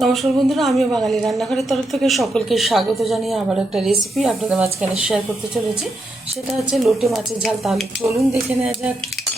নমস্কার বন্ধুরা, আমিও বাঙালি রান্নাঘরের তরফ থেকে সকলকে স্বাগত জানিয়ে আবার একটা রেসিপি আপনাদের মাঝখানে শেয়ার করতে চলেছি। সেটা হচ্ছে লোটে মাছের ঝাল। তাহলে চলুন দেখে নেওয়া যাক।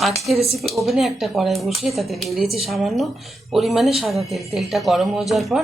আজকের রেসিপি ওভেনে একটা কড়াই বসিয়ে তাতে দিয়ে দিয়েছি সামান্য পরিমাণে সাদা তেল। তেলটা গরম হয়ে যাওয়ার পর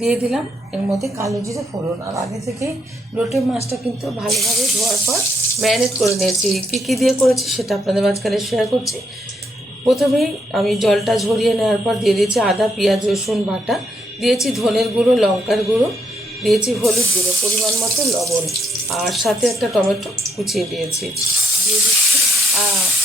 দিয়ে দিলাম এর মধ্যে কালো জিরে ফোড়ন। আর আগে থেকেই লোটে মাছটা কিন্তু ভালোভাবে ধোয়ার পর ম্যারিনেট করে নিয়েছি। কী কী দিয়ে করেছি সেটা আপনাদের মাঝখানে শেয়ার করছি। প্রথমেই আমি জলটা ঝরিয়ে নেওয়ার পর দিয়ে দিয়েছি আদা, পেঁয়াজ, রসুন বাটা। দিয়েছি ধনের গুঁড়ো, লঙ্কার গুঁড়ো, দিয়েছি হলুদ গুঁড়ো, পরিমাণ মতো লবণ আর সাথে একটা টমেটো কুচিয়ে দিয়েছি। দিয়ে দিচ্ছি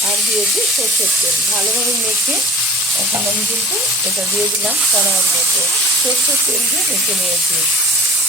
আর দিয়েছি সর্ষের তেল। ভালোভাবে মেখে এখন আমি কিন্তু এটা দিয়ে দিলাম কড়াইয়ের মধ্যে। সর্ষের তেল দিয়ে মেখে নিয়েছি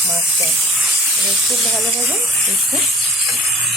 মাছটা। খুব ভালোভাবে একটু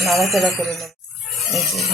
নাড়াচাড়া করে নেব।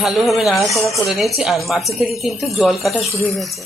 ভালোভাবে নাড়াচাড়া করে নিয়েছি, আর মাছে থেকে কিন্তু জল কাটা শুরু হয়ে গেছে।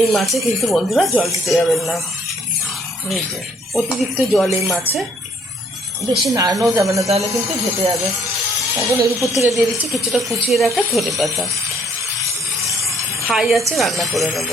এই মাছে কিন্তু বন্ধুরা জল দিতে যাবেন না। অতিরিক্ত জল এই মাছে। বেশি নাড়ানো যাবে না, তাহলে কিন্তু ঘেটে যাবে। এখন এর উপর থেকে দিয়ে দিচ্ছি কিছুটা কুচিয়ে রাখা ধনে পাতা। খাই আছে, রান্না করে নেব।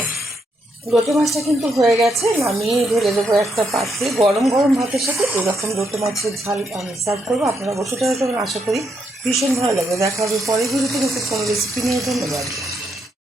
লোটে মাছটা কিন্তু হয়ে গেছে, নামিয়ে ঢেলে দেবো একটা পাত্রে। গরম গরম ভাতের সাথে এরকম লোটে মাছের ঝাল আমি সার্ভ করব। আপনারা ট্রাই করবেন, আশা করি ভীষণ ভালো লাগবে দেখা হবে পরের ভিডিওতে কোনো রেসিপি নিয়ে। ধন্যবাদ।